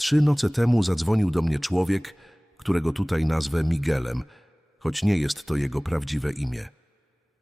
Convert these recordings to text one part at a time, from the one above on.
Trzy noce temu zadzwonił do mnie człowiek, którego tutaj nazwę Miguelem, choć nie jest to jego prawdziwe imię.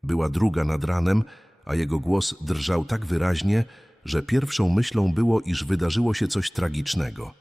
Była druga nad ranem, a jego głos drżał tak wyraźnie, że pierwszą myślą było, iż wydarzyło się coś tragicznego.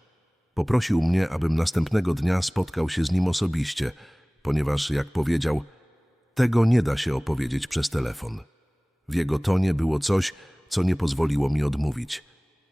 Poprosił mnie, abym następnego dnia spotkał się z nim osobiście, ponieważ, jak powiedział, tego nie da się opowiedzieć przez telefon. W jego tonie było coś, co nie pozwoliło mi odmówić.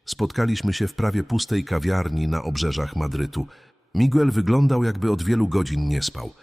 Spotkaliśmy się w prawie pustej kawiarni na obrzeżach Madrytu. Miguel wyglądał, jakby od wielu godzin nie spał.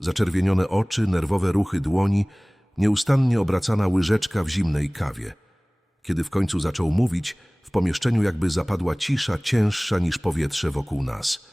Zaczerwienione oczy, nerwowe ruchy dłoni, nieustannie obracana łyżeczka w zimnej kawie. Kiedy w końcu zaczął mówić, w pomieszczeniu jakby zapadła cisza cięższa niż powietrze wokół nas.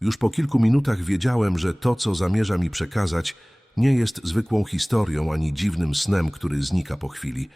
Już po kilku minutach wiedziałem, że to, co zamierza mi przekazać, nie jest zwykłą historią ani dziwnym snem, który znika po chwili.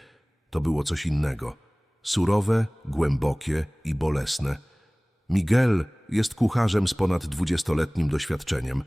To było coś innego. Surowe, głębokie i bolesne. Miguel jest kucharzem z ponad dwudziestoletnim doświadczeniem.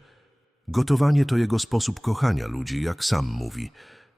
Gotowanie to jego sposób kochania ludzi, jak sam mówi.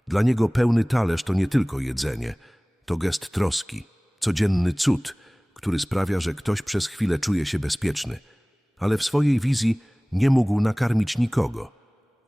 Dla niego pełny talerz to nie tylko jedzenie, to gest troski, codzienny cud, który sprawia, że ktoś przez chwilę czuje się bezpieczny. Ale w swojej wizji nie mógł nakarmić nikogo.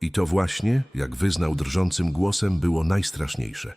I to właśnie, jak wyznał drżącym głosem, było najstraszniejsze.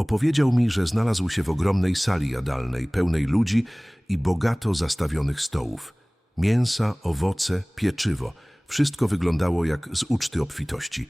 Opowiedział mi, że znalazł się w ogromnej sali jadalnej, pełnej ludzi i bogato zastawionych stołów. Mięsa, owoce, pieczywo wszystko wyglądało jak z uczty obfitości.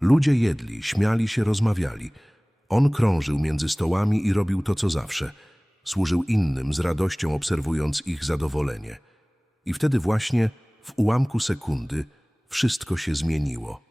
Ludzie jedli, śmiali się, rozmawiali. On krążył między stołami i robił to, co zawsze. Służył innym z radością, obserwując ich zadowolenie. I wtedy właśnie, w ułamku sekundy, wszystko się zmieniło.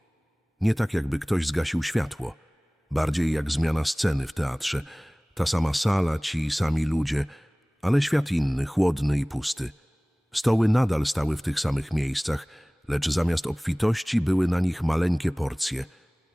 Nie tak, jakby ktoś zgasił światło. Bardziej jak zmiana sceny w teatrze. Ta sama sala, ci sami ludzie, ale świat inny, chłodny i pusty. Stoły nadal stały w tych samych miejscach, lecz zamiast obfitości były na nich maleńkie porcje.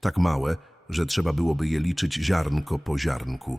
Tak małe, że trzeba byłoby je liczyć ziarnko po ziarnku.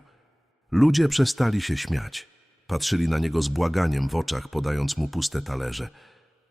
Ludzie przestali się śmiać. Patrzyli na niego z błaganiem w oczach, podając mu puste talerze.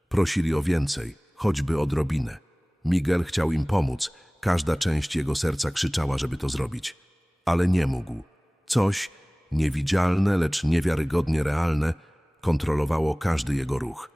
Prosili o więcej, choćby odrobinę. Miguel chciał im pomóc. Każda część jego serca krzyczała, żeby to zrobić. Ale nie mógł. Coś, niewidzialne, lecz niewiarygodnie realne, kontrolowało każdy jego ruch.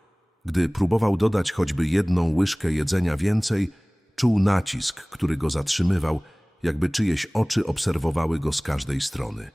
Gdy próbował dodać choćby jedną łyżkę jedzenia więcej, czuł nacisk, który go zatrzymywał, jakby czyjeś oczy obserwowały go z każdej strony.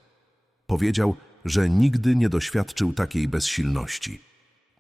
Powiedział, że nigdy nie doświadczył takiej bezsilności.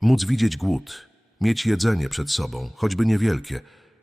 Móc widzieć głód, mieć jedzenie przed sobą, choćby niewielkie,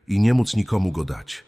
i nie móc nikomu go dać.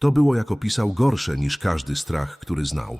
To było, jak opisał, gorsze niż każdy strach, który znał.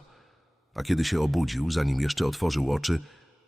A kiedy się obudził, zanim jeszcze otworzył oczy,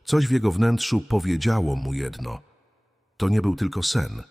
coś w jego wnętrzu powiedziało mu jedno. To nie był tylko sen.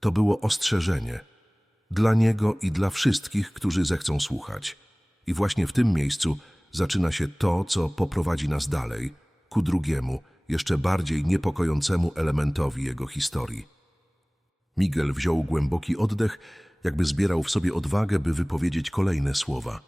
To było ostrzeżenie. Dla niego i dla wszystkich, którzy zechcą słuchać. I właśnie w tym miejscu zaczyna się to, co poprowadzi nas dalej, ku drugiemu, jeszcze bardziej niepokojącemu elementowi jego historii. Miguel wziął głęboki oddech, jakby zbierał w sobie odwagę, by wypowiedzieć kolejne słowa.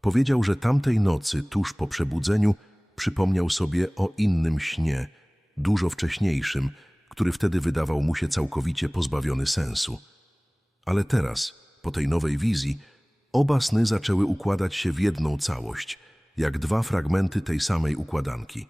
Powiedział, że tamtej nocy, tuż po przebudzeniu, przypomniał sobie o innym śnie, dużo wcześniejszym, który wtedy wydawał mu się całkowicie pozbawiony sensu. Ale teraz, po tej nowej wizji, oba sny zaczęły układać się w jedną całość, jak dwa fragmenty tej samej układanki.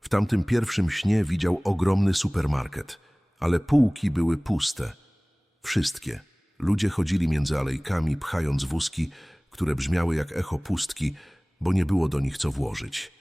W tamtym pierwszym śnie widział ogromny supermarket, ale półki były puste. Wszystkie. Ludzie chodzili między alejkami, pchając wózki, które brzmiały jak echo pustki, bo nie było do nich co włożyć.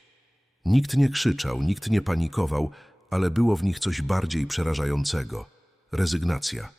Nikt nie krzyczał, nikt nie panikował, ale było w nich coś bardziej przerażającego rezygnacja.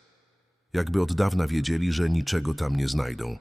Jakby od dawna wiedzieli, że niczego tam nie znajdą.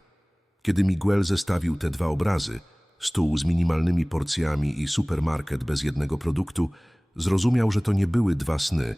Kiedy Miguel zestawił te dwa obrazy, stół z minimalnymi porcjami i supermarket bez jednego produktu, zrozumiał, że to nie były dwa sny,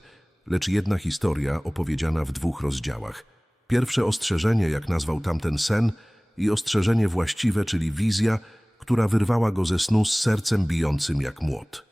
lecz jedna historia opowiedziana w dwóch rozdziałach. Pierwsze ostrzeżenie, jak nazwał tamten sen, i ostrzeżenie właściwe, czyli wizja, która wyrwała go ze snu z sercem bijącym jak młot.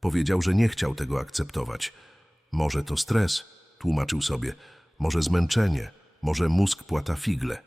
Powiedział, że nie chciał tego akceptować. Może to stres, tłumaczył sobie, może zmęczenie, może mózg płata figle.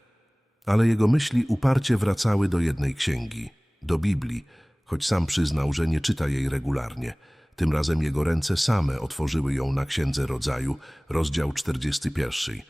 Ale jego myśli uparcie wracały do jednej księgi, do Biblii, choć sam przyznał, że nie czyta jej regularnie. Tym razem jego ręce same otworzyły ją na Księdze Rodzaju, rozdział 41,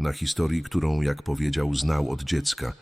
na historii, którą, jak powiedział, znał od dziecka,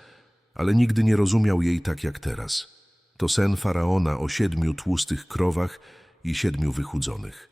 ale nigdy nie rozumiał jej tak jak teraz. To sen faraona o siedmiu tłustych krowach i siedmiu wychudzonych.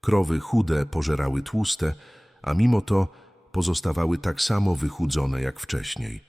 Krowy chude pożerały tłuste, a mimo to pozostawały tak samo wychudzone jak wcześniej.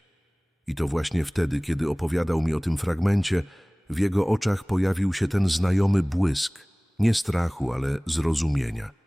I to właśnie wtedy, kiedy opowiadał mi o tym fragmencie, w jego oczach pojawił się ten znajomy błysk, nie strachu, ale zrozumienia.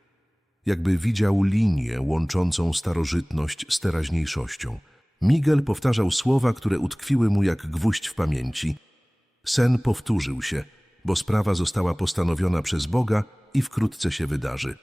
Jakby widział linię łączącą starożytność z teraźniejszością. Miguel powtarzał słowa, które utkwiły mu jak gwóźdź w pamięci. Sen powtórzył się, bo sprawa została postanowiona przez Boga i wkrótce się wydarzy.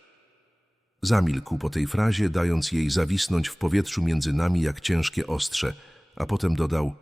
Zamilkł po tej frazie, dając jej zawisnąć w powietrzu między nami jak ciężkie ostrze, a potem dodał: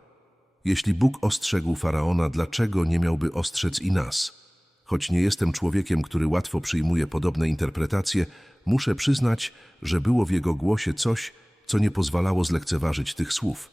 Jeśli Bóg ostrzegł faraona, dlaczego nie miałby ostrzec i nas? Choć nie jestem człowiekiem, który łatwo przyjmuje podobne interpretacje, muszę przyznać, że było w jego głosie coś, co nie pozwalało zlekceważyć tych słów.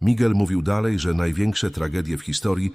Miguel mówił dalej, że największe tragedie w historii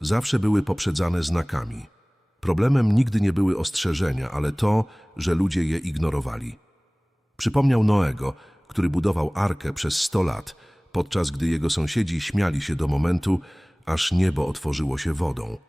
zawsze były poprzedzane znakami. Problemem nigdy nie były ostrzeżenia, ale to, że ludzie je ignorowali. Przypomniał Noego, który budował arkę przez sto lat, podczas gdy jego sąsiedzi śmiali się do momentu, aż niebo otworzyło się wodą.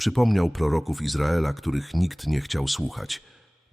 Przypomniał proroków Izraela, których nikt nie chciał słuchać.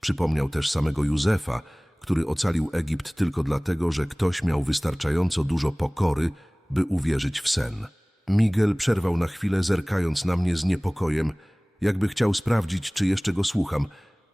Przypomniał też samego Józefa, który ocalił Egipt tylko dlatego, że ktoś miał wystarczająco dużo pokory, by uwierzyć w sen. Miguel przerwał na chwilę, zerkając na mnie z niepokojem, jakby chciał sprawdzić, czy jeszcze go słucham,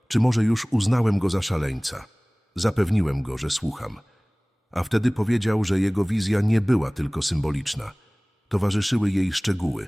czy może już uznałem go za szaleńca. Zapewniłem go, że słucham. A wtedy powiedział, że jego wizja nie była tylko symboliczna. Towarzyszyły jej szczegóły,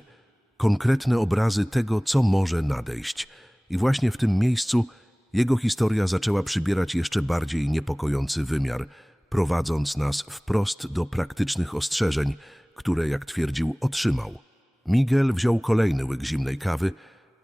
konkretne obrazy tego, co może nadejść. I właśnie w tym miejscu jego historia zaczęła przybierać jeszcze bardziej niepokojący wymiar, prowadząc nas wprost do praktycznych ostrzeżeń, które, jak twierdził, otrzymał. Miguel wziął kolejny łyk zimnej kawy,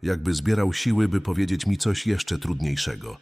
jakby zbierał siły, by powiedzieć mi coś jeszcze trudniejszego.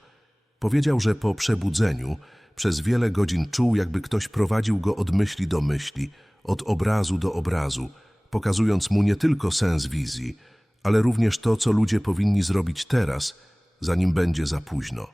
Powiedział, że po przebudzeniu przez wiele godzin czuł, jakby ktoś prowadził go od myśli do myśli, od obrazu do obrazu, pokazując mu nie tylko sens wizji, ale również to, co ludzie powinni zrobić teraz, zanim będzie za późno.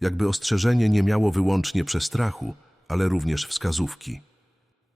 Jakby ostrzeżenie nie miało wyłącznie przestrachu, ale również wskazówki.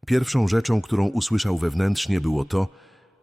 Pierwszą rzeczą, którą usłyszał wewnętrznie, było to,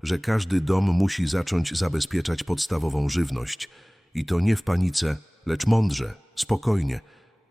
że każdy dom musi zacząć zabezpieczać podstawową żywność. I to nie w panice, lecz mądrze, spokojnie,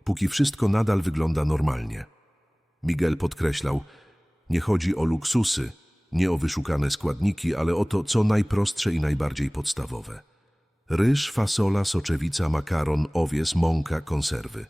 póki wszystko nadal wygląda normalnie. Miguel podkreślał, nie chodzi o luksusy, nie o wyszukane składniki, ale o to, co najprostsze i najbardziej podstawowe. Ryż, fasola, soczewica, makaron, owies, mąka, konserwy.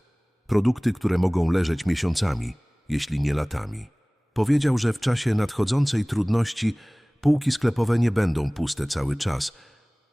Produkty, które mogą leżeć miesiącami, jeśli nie latami. Powiedział, że w czasie nadchodzącej trudności półki sklepowe nie będą puste cały czas,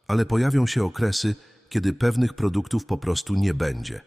ale pojawią się okresy, kiedy pewnych produktów po prostu nie będzie.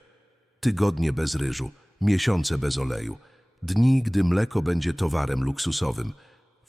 Tygodnie bez ryżu, miesiące bez oleju, dni, gdy mleko będzie towarem luksusowym.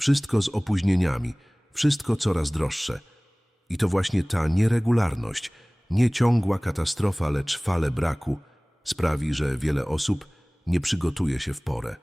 Wszystko z opóźnieniami, wszystko coraz droższe. I to właśnie ta nieregularność, nie ciągła katastrofa, lecz fale braku sprawi, że wiele osób nie przygotuje się w porę.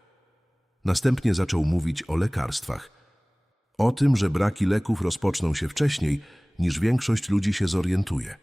Następnie zaczął mówić o lekarstwach. O tym, że braki leków rozpoczną się wcześniej, niż większość ludzi się zorientuje.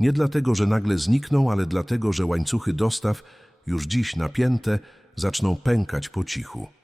Nie dlatego, że nagle znikną, ale dlatego, że łańcuchy dostaw, już dziś napięte, zaczną pękać po cichu.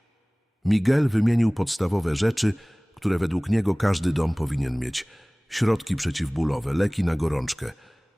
Miguel wymienił podstawowe rzeczy, które według niego każdy dom powinien mieć. Środki przeciwbólowe, leki na gorączkę,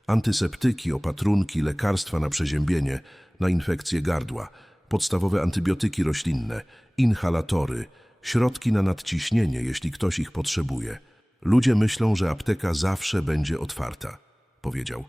antyseptyki, opatrunki, lekarstwa na przeziębienie, na infekcję gardła, podstawowe antybiotyki roślinne, inhalatory, środki na nadciśnienie, jeśli ktoś ich potrzebuje. Ludzie myślą, że apteka zawsze będzie otwarta, powiedział.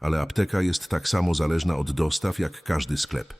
Ale apteka jest tak samo zależna od dostaw jak każdy sklep.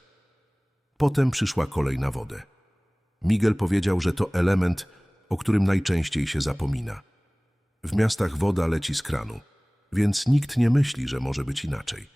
Potem przyszła kolej na wodę. Miguel powiedział, że to element, o którym najczęściej się zapomina. W miastach woda leci z kranu, więc nikt nie myśli, że może być inaczej.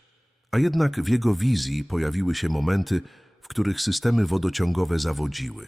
A jednak w jego wizji pojawiły się momenty, w których systemy wodociągowe zawodziły.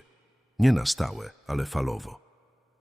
Nie na stałe, ale falowo.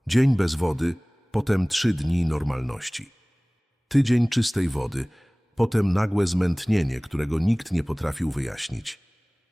Dzień bez wody, potem trzy dni normalności. Tydzień czystej wody, potem nagłe zmętnienie, którego nikt nie potrafił wyjaśnić.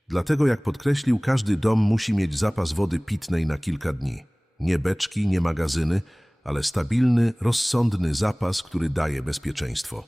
Dlatego, jak podkreślił, każdy dom musi mieć zapas wody pitnej na kilka dni. Nie beczki, nie magazyny, ale stabilny, rozsądny zapas, który daje bezpieczeństwo.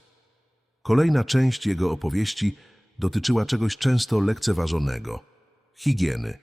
Kolejna część jego opowieści dotyczyła czegoś często lekceważonego higieny.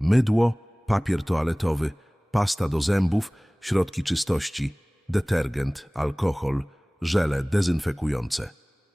Mydło, papier toaletowy, pasta do zębów, środki czystości, detergent, alkohol, żele dezynfekujące.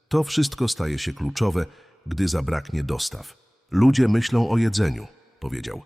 To wszystko staje się kluczowe, gdy zabraknie dostaw. Ludzie myślą o jedzeniu, powiedział.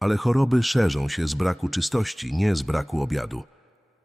Ale choroby szerzą się z braku czystości, nie z braku obiadu.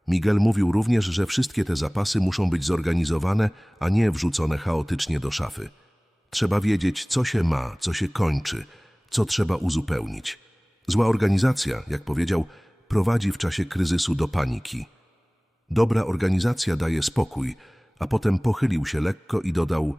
Miguel mówił również, że wszystkie te zapasy muszą być zorganizowane, a nie wrzucone chaotycznie do szafy. Trzeba wiedzieć, co się ma, co się kończy, co trzeba uzupełnić. Zła organizacja, jak powiedział, prowadzi w czasie kryzysu do paniki. Dobra organizacja daje spokój, a potem pochylił się lekko i dodał: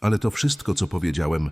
Ale to wszystko, co powiedziałem,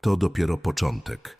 to dopiero początek.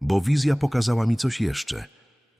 Bo wizja pokazała mi coś jeszcze.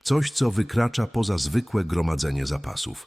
Coś, co wykracza poza zwykłe gromadzenie zapasów.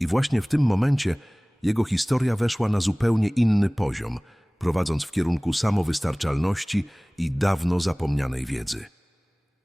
I właśnie w tym momencie jego historia weszła na zupełnie inny poziom, prowadząc w kierunku samowystarczalności i dawno zapomnianej wiedzy.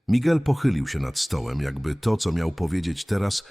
Miguel pochylił się nad stołem, jakby to, co miał powiedzieć teraz,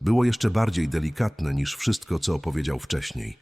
było jeszcze bardziej delikatne niż wszystko, co opowiedział wcześniej.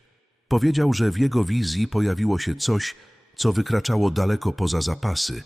Powiedział, że w jego wizji pojawiło się coś, co wykraczało daleko poza zapasy,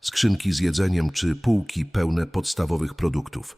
skrzynki z jedzeniem czy półki pełne podstawowych produktów.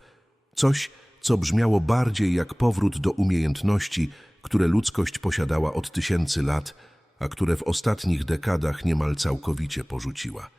Coś, co brzmiało bardziej jak powrót do umiejętności, które ludzkość posiadała od tysięcy lat, a które w ostatnich dekadach niemal całkowicie porzuciła.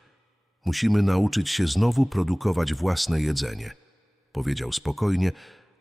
Musimy nauczyć się znowu produkować własne jedzenie, powiedział spokojnie,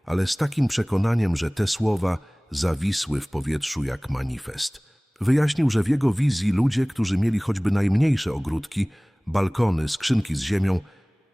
ale z takim przekonaniem, że te słowa zawisły w powietrzu jak manifest. Wyjaśnił, że w jego wizji ludzie, którzy mieli choćby najmniejsze ogródki, balkony, skrzynki z ziemią,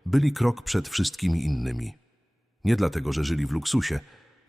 byli krok przed wszystkimi innymi. Nie dlatego, że żyli w luksusie,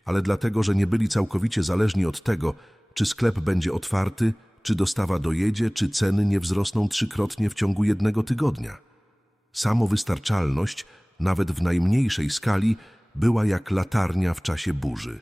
ale dlatego, że nie byli całkowicie zależni od tego, czy sklep będzie otwarty, czy dostawa dojedzie, czy ceny nie wzrosną trzykrotnie w ciągu jednego tygodnia. Samowystarczalność, nawet w najmniejszej skali, była jak latarnia w czasie burzy.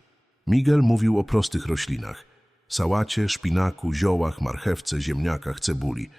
Miguel mówił o prostych roślinach sałacie, szpinaku, ziołach, marchewce, ziemniakach, cebuli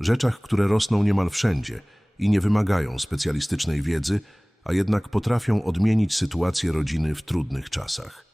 rzeczach, które rosną niemal wszędzie i nie wymagają specjalistycznej wiedzy, a jednak potrafią odmienić sytuację rodziny w trudnych czasach.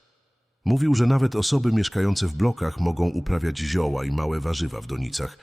Mówił, że nawet osoby mieszkające w blokach mogą uprawiać zioła i małe warzywa w donicach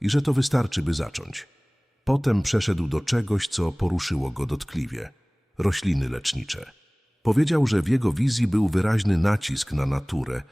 i że to wystarczy, by zacząć. Potem przeszedł do czegoś, co poruszyło go dotkliwie rośliny lecznicze. Powiedział, że w jego wizji był wyraźny nacisk na naturę,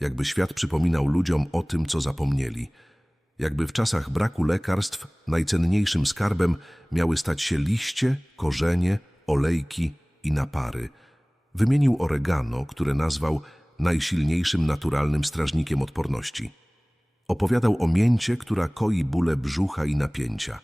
jakby świat przypominał ludziom o tym, co zapomnieli. Jakby w czasach braku lekarstw najcenniejszym skarbem miały stać się liście, korzenie, olejki i napary. Wymienił oregano, które nazwał najsilniejszym naturalnym strażnikiem odporności. Opowiadał o mięcie, która koi bóle brzucha i napięcia.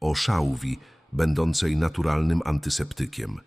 O szałwi, będącej naturalnym antyseptykiem.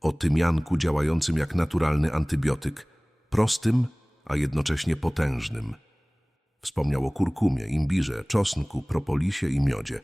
O tymianku działającym jak naturalny antybiotyk. Prostym, a jednocześnie potężnym. Wspomniał o kurkumie, imbirze, czosnku, propolisie i miodzie.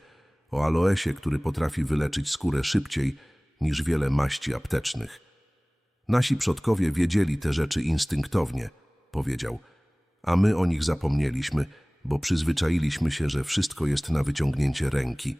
O aloesie, który potrafi wyleczyć skórę szybciej niż wiele maści aptecznych. Nasi przodkowie wiedzieli te rzeczy instynktownie, powiedział, a my o nich zapomnieliśmy, bo przyzwyczailiśmy się, że wszystko jest na wyciągnięcie ręki.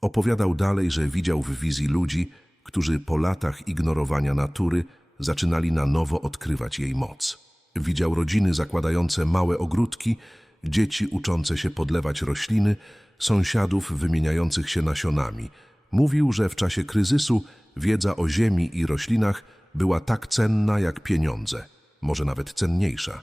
Opowiadał dalej, że widział w wizji ludzi, którzy po latach ignorowania natury zaczynali na nowo odkrywać jej moc. Widział rodziny zakładające małe ogródki, dzieci uczące się podlewać rośliny, sąsiadów wymieniających się nasionami. Mówił, że w czasie kryzysu wiedza o ziemi i roślinach była tak cenna jak pieniądze, może nawet cenniejsza.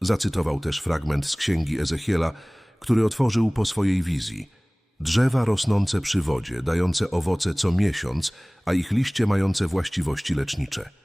Zacytował też fragment z księgi Ezechiela, który otworzył po swojej wizji. Drzewa rosnące przy wodzie, dające owoce co miesiąc, a ich liście mające właściwości lecznicze.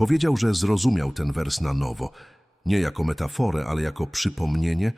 Powiedział, że zrozumiał ten wers na nowo, nie jako metaforę, ale jako przypomnienie,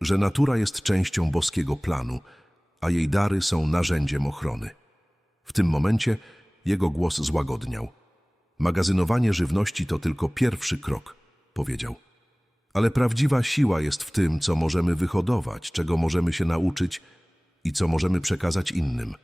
że natura jest częścią boskiego planu, a jej dary są narzędziem ochrony. W tym momencie jego głos złagodniał. Magazynowanie żywności to tylko pierwszy krok, powiedział. Ale prawdziwa siła jest w tym, co możemy wyhodować, czego możemy się nauczyć i co możemy przekazać innym.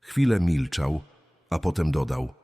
Chwilę milczał, a potem dodał: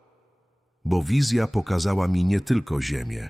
Bo wizja pokazała mi nie tylko ziemię,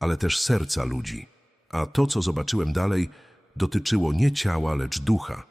ale też serca ludzi. A to, co zobaczyłem dalej, dotyczyło nie ciała, lecz ducha.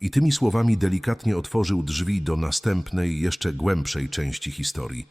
I tymi słowami delikatnie otworzył drzwi do następnej, jeszcze głębszej części historii.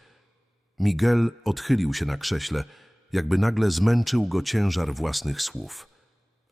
Miguel odchylił się na krześle, jakby nagle zmęczył go ciężar własnych słów.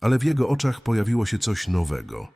Ale w jego oczach pojawiło się coś nowego,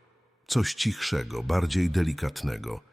coś cichszego, bardziej delikatnego.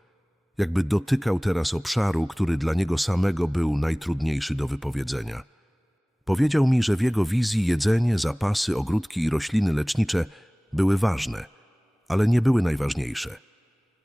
Jakby dotykał teraz obszaru, który dla niego samego był najtrudniejszy do wypowiedzenia. Powiedział mi, że w jego wizji jedzenie, zapasy, ogródki i rośliny lecznicze były ważne, ale nie były najważniejsze.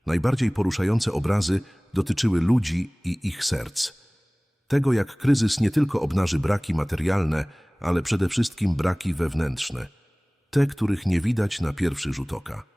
Najbardziej poruszające obrazy dotyczyły ludzi i ich serc. Tego, jak kryzys nie tylko obnaży braki materialne, ale przede wszystkim braki wewnętrzne. Te, których nie widać na pierwszy rzut oka.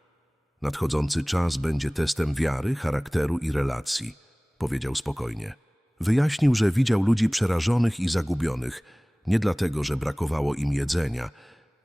Nadchodzący czas będzie testem wiary, charakteru i relacji, powiedział spokojnie. Wyjaśnił, że widział ludzi przerażonych i zagubionych, nie dlatego, że brakowało im jedzenia,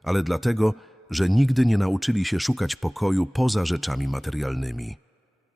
ale dlatego, że nigdy nie nauczyli się szukać pokoju poza rzeczami materialnymi.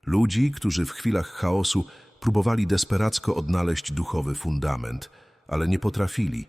Ludzi, którzy w chwilach chaosu próbowali desperacko odnaleźć duchowy fundament, ale nie potrafili,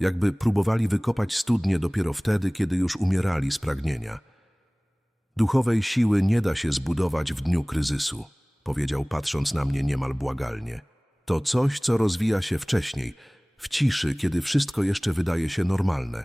jakby próbowali wykopać studnie dopiero wtedy, kiedy już umierali z pragnienia. Duchowej siły nie da się zbudować w dniu kryzysu, powiedział patrząc na mnie niemal błagalnie. To coś, co rozwija się wcześniej, w ciszy, kiedy wszystko jeszcze wydaje się normalne.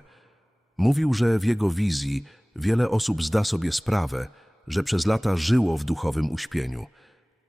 Mówił, że w jego wizji wiele osób zda sobie sprawę, że przez lata żyło w duchowym uśpieniu,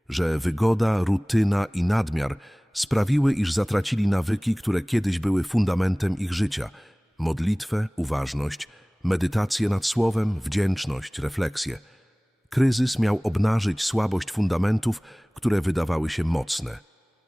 że wygoda, rutyna i nadmiar sprawiły, iż zatracili nawyki, które kiedyś były fundamentem ich życia modlitwę, uważność, medytację nad słowem, wdzięczność, refleksję. Kryzys miał obnażyć słabość fundamentów, które wydawały się mocne.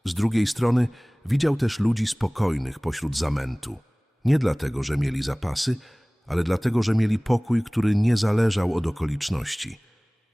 Z drugiej strony widział też ludzi spokojnych pośród zamętu. Nie dlatego, że mieli zapasy, ale dlatego, że mieli pokój, który nie zależał od okoliczności.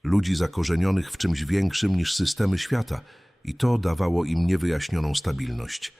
Ludzi zakorzenionych w czymś większym niż systemy świata i to dawało im niewyjaśnioną stabilność.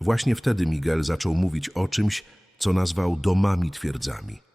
Właśnie wtedy Miguel zaczął mówić o czymś, co nazwał domami twierdzami.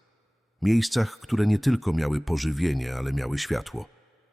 Miejscach, które nie tylko miały pożywienie, ale miały światło.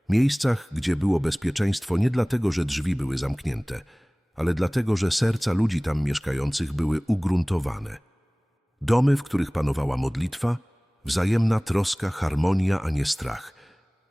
Miejscach, gdzie było bezpieczeństwo nie dlatego, że drzwi były zamknięte, ale dlatego, że serca ludzi tam mieszkających były ugruntowane. Domy, w których panowała modlitwa, wzajemna troska, harmonia, a nie strach.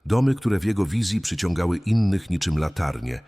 Domy, które w jego wizji przyciągały innych niczym latarnie,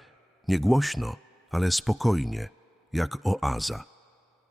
nie głośno, ale spokojnie, jak oaza.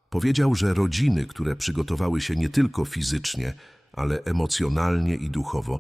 Powiedział, że rodziny, które przygotowały się nie tylko fizycznie, ale emocjonalnie i duchowo,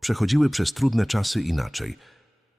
przechodziły przez trudne czasy inaczej.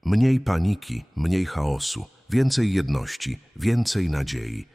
Mniej paniki, mniej chaosu, więcej jedności, więcej nadziei.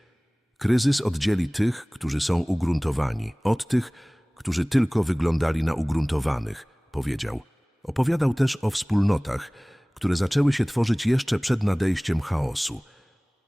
Kryzys oddzieli tych, którzy są ugruntowani, od tych, którzy tylko wyglądali na ugruntowanych, powiedział. Opowiadał też o wspólnotach, które zaczęły się tworzyć jeszcze przed nadejściem chaosu.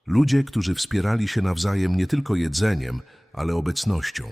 Ludzie, którzy wspierali się nawzajem nie tylko jedzeniem, ale obecnością.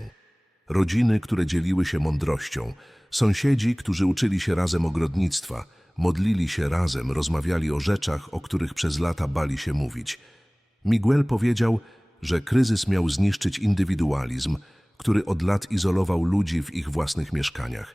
Rodziny, które dzieliły się mądrością. Sąsiedzi, którzy uczyli się razem ogrodnictwa, modlili się razem, rozmawiali o rzeczach, o których przez lata bali się mówić. Miguel powiedział, że kryzys miał zniszczyć indywidualizm, który od lat izolował ludzi w ich własnych mieszkaniach.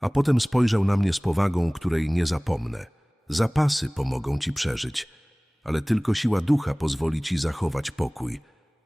A potem spojrzał na mnie z powagą, której nie zapomnę. Zapasy pomogą ci przeżyć, ale tylko siła ducha pozwoli ci zachować pokój.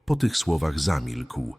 Po tych słowach zamilkł.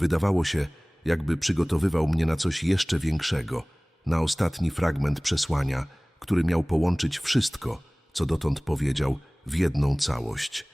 Wydawało się, jakby przygotowywał mnie na coś jeszcze większego, na ostatni fragment przesłania, który miał połączyć wszystko, co dotąd powiedział, w jedną całość.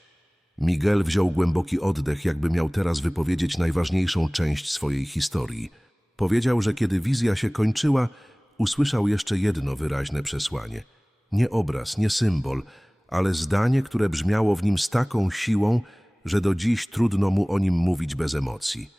Miguel wziął głęboki oddech, jakby miał teraz wypowiedzieć najważniejszą część swojej historii. Powiedział, że kiedy wizja się kończyła, usłyszał jeszcze jedno wyraźne przesłanie. Nie obraz, nie symbol, ale zdanie, które brzmiało w nim z taką siłą, że do dziś trudno mu o nim mówić bez emocji.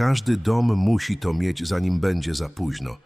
Każdy dom musi to mieć, zanim będzie za późno.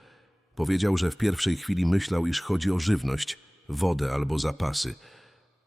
Powiedział, że w pierwszej chwili myślał, iż chodzi o żywność, wodę albo zapasy.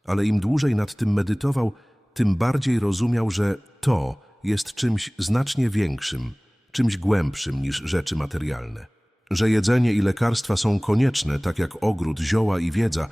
Ale im dłużej nad tym medytował, tym bardziej rozumiał, że to jest czymś znacznie większym, czymś głębszym niż rzeczy materialne. Że jedzenie i lekarstwa są konieczne, tak jak ogród, zioła i wiedza,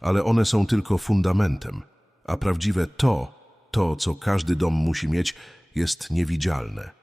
ale one są tylko fundamentem. A prawdziwe to, to, co każdy dom musi mieć, jest niewidzialne.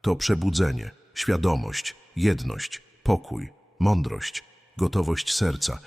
To przebudzenie, świadomość, jedność, pokój, mądrość, gotowość serca.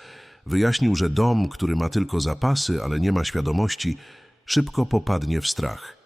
Wyjaśnił, że dom, który ma tylko zapasy, ale nie ma świadomości, szybko popadnie w strach.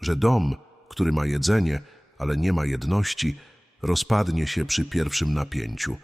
Że dom, który ma jedzenie, ale nie ma jedności, rozpadnie się przy pierwszym napięciu.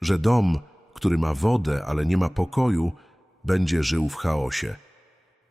Że dom, który ma wodę, ale nie ma pokoju, będzie żył w chaosie.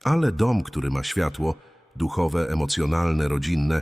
Ale dom, który ma światło, duchowe, emocjonalne, rodzinne,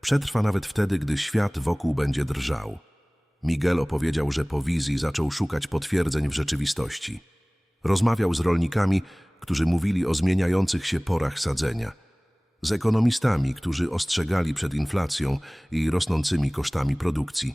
przetrwa nawet wtedy, gdy świat wokół będzie drżał. Miguel opowiedział, że po wizji zaczął szukać potwierdzeń w rzeczywistości. Rozmawiał z rolnikami, którzy mówili o zmieniających się porach sadzenia. z ekonomistami, którzy ostrzegali przed inflacją i rosnącymi kosztami produkcji,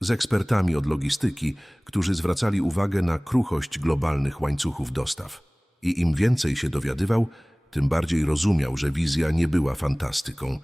z ekspertami od logistyki, którzy zwracali uwagę na kruchość globalnych łańcuchów dostaw. I im więcej się dowiadywał, tym bardziej rozumiał, że wizja nie była fantastyką,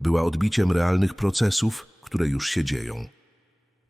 była odbiciem realnych procesów, które już się dzieją.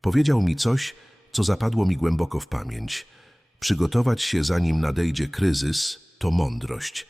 Powiedział mi coś, co zapadło mi głęboko w pamięć. Przygotować się zanim nadejdzie kryzys to mądrość.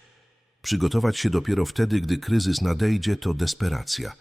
Przygotować się dopiero wtedy, gdy kryzys nadejdzie, to desperacja.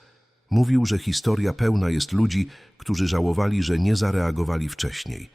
Mówił, że historia pełna jest ludzi, którzy żałowali, że nie zareagowali wcześniej.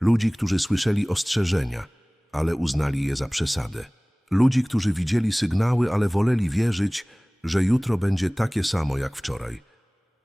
Ludzi, którzy słyszeli ostrzeżenia, ale uznali je za przesadę. Ludzi, którzy widzieli sygnały, ale woleli wierzyć, że jutro będzie takie samo jak wczoraj.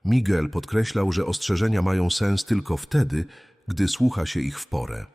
Miguel podkreślał, że ostrzeżenia mają sens tylko wtedy, gdy słucha się ich w porę.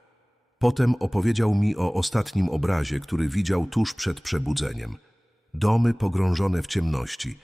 Potem opowiedział mi o ostatnim obrazie, który widział tuż przed przebudzeniem. Domy pogrążone w ciemności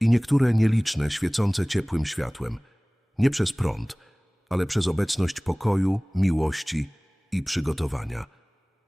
i niektóre nieliczne świecące ciepłym światłem. Nie przez prąd, ale przez obecność pokoju, miłości i przygotowania.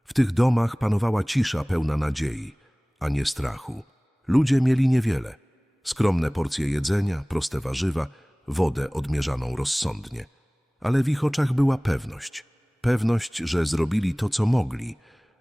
W tych domach panowała cisza pełna nadziei, a nie strachu. Ludzie mieli niewiele. Skromne porcje jedzenia, proste warzywa, wodę odmierzaną rozsądnie. Ale w ich oczach była pewność. Pewność, że zrobili to, co mogli,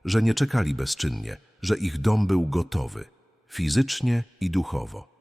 że nie czekali bezczynnie, że ich dom był gotowy, fizycznie i duchowo.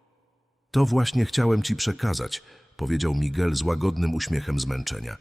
To właśnie chciałem ci przekazać, powiedział Miguel z łagodnym uśmiechem zmęczenia,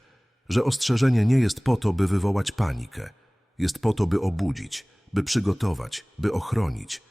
że ostrzeżenie nie jest po to, by wywołać panikę. Jest po to, by obudzić, by przygotować, by ochronić.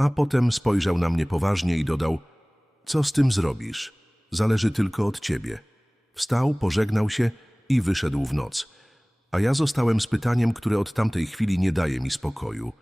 A potem spojrzał na mnie poważnie i dodał: Co z tym zrobisz? Zależy tylko od ciebie. Wstał, pożegnał się i wyszedł w noc. A ja zostałem z pytaniem, które od tamtej chwili nie daje mi spokoju.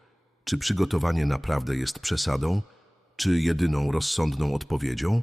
Czy przygotowanie naprawdę jest przesadą? Czy jedyną rozsądną odpowiedzią?